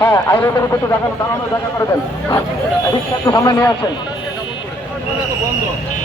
হ্যাঁ জায়গা দাঁড়ানো করে একটু সামনে নিয়ে আসেন।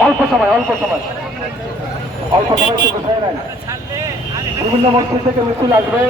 অল্প সময় অল্প সময়। অল্প সময় বিভিন্ন মসজিদ থেকে মিছিল আসবে।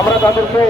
আমরা তাদেরকে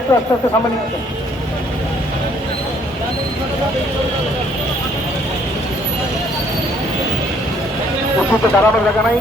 একটু আস্তে আস্তে সামনে নিয়ে আসেন। উঁচুতে দাঁড়ানোর জায়গা নাই।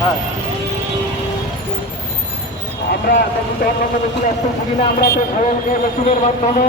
হ্যাঁ। আমরা কিন্তু অন্যান্য আসতেছি কিনা আমরা তো সবাইকে মিছিলের মাধ্যমে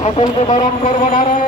সকলকে বরণ করব না রে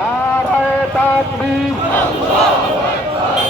নারায়ে তাকবীর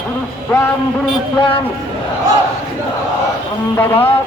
গুরু ইসলাম গুরু ইসলাম জিন্দাবাদ